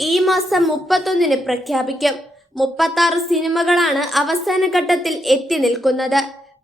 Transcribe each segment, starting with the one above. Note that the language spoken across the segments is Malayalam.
ഈ മാസം മുപ്പത്തൊന്നിന് പ്രഖ്യാപിക്കും. മുപ്പത്താറ് സിനിമകളാണ് അവസാന ഘട്ടത്തിൽ എത്തി നിൽക്കുന്നത്.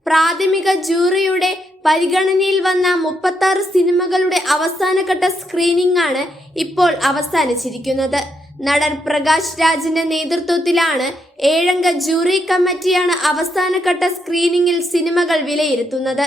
പ്രാഥമിക ജൂറിയുടെ പരിഗണനയിൽ വന്ന മുപ്പത്താറ് സിനിമകളുടെ അവസാനഘട്ട സ്ക്രീനിംഗ് ആണ് ഇപ്പോൾ അവസാനിച്ചിരിക്കുന്നത്. നടൻ പ്രകാശ് രാജിന്റെ നേതൃത്വത്തിലാണ് ഏഴംഗ ജൂറി കമ്മിറ്റിയാണ് അവസാനഘട്ട സ്ക്രീനിംഗിൽ സിനിമകൾ വിലയിരുത്തുന്നത്.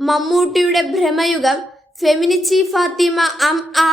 മമ്മൂട്ടിയുടെ ഭ്രമയുഗം ഫെമിനിച്ചി ഫാത്തിമ അം ആ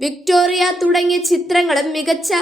വിക്ടോറിയ തുടങ്ങിയ ചിത്രങ്ങളും മികച്ച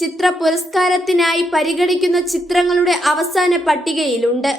ചിത്ര പുരസ്കാരത്തിനായി പരിഗണിക്കുന്ന ചിത്രങ്ങളുടെ അവസാന പട്ടികയിലുണ്ട്.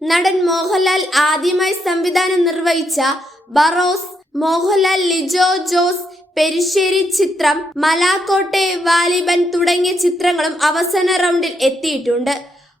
നടൻ മോഹൻലാൽ ആദ്യമായി സംവിധാനം നിർവഹിച്ച ബറോസ് മോഹൻലാൽ ലിജോ ജോസ് പെരിശ്ശേരി ചിത്രം മലാക്കോട്ടെ വാലിബൻ തുടങ്ങിയ ചിത്രങ്ങളും അവസാന റൗണ്ടിൽ എത്തിയിട്ടുണ്ട്.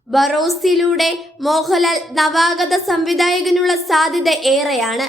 ബറോസിലൂടെ മോഹൻലാൽ നവാഗത സംവിധായകനുള്ള സാധ്യത ഏറെയാണ്.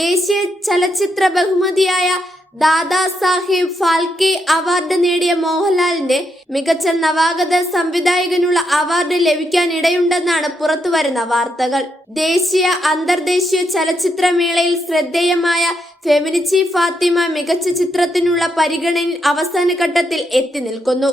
ദേശീയ ചലച്ചിത്ര ബഹുമതിയായ ദാദാ സാഹിബ് ഫാൽക്കെ അവാർഡ് നേടിയ മോഹൻലാലിന്റെ മികച്ച നവാഗത സംവിധായകനുള്ള അവാർഡ് ലഭിക്കാനിടയുണ്ടെന്നാണ് പുറത്തുവരുന്ന വാർത്തകൾ. ദേശീയ അന്തർദേശീയ ചലച്ചിത്രമേളയിൽ ശ്രദ്ധേയമായ ഫെമിനിച്ചി ഫാത്തിമ മികച്ച ചിത്രത്തിനുള്ള പരിഗണനയിൽ അവസാന ഘട്ടത്തിൽ എത്തി നിൽക്കുന്നു.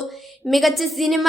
മികച്ച സിനിമ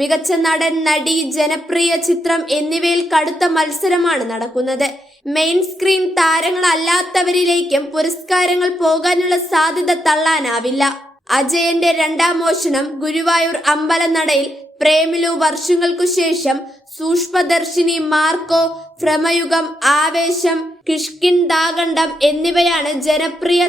മികച്ച നടൻ നടി ജനപ്രിയ ചിത്രം എന്നിവയിൽ കടുത്ത മത്സരമാണ് നടക്കുന്നത്. മെയിൻ സ്ക്രീൻ താരങ്ങളല്ലാത്തവരിലേക്കും പുരസ്കാരങ്ങൾ പോകാനുള്ള സാധ്യത തള്ളാനാവില്ല. അജയന്റെ രണ്ടാം മോഷണം ഗുരുവായൂർ അമ്പലനടയിൽ പ്രേമിലു വർഷങ്ങൾക്കു ശേഷം സൂക്ഷ്മദർശിനി മാർക്കോ ഭ്രമയുഗം ആവേശം കിഷ്കിൻ ദാഗണ്ഡം എന്നിവയാണ് ജനപ്രിയ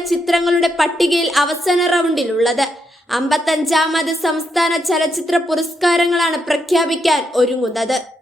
ചിത്രങ്ങളുടെ പട്ടികയിൽ അവസാന റൗണ്ടിലുള്ളത്. അമ്പത്തഞ്ചാമത് സംസ്ഥാന ചലച്ചിത്ര പുരസ്കാരങ്ങളാണ് പ്രഖ്യാപിക്കാൻ ഒരുങ്ങുന്നത്.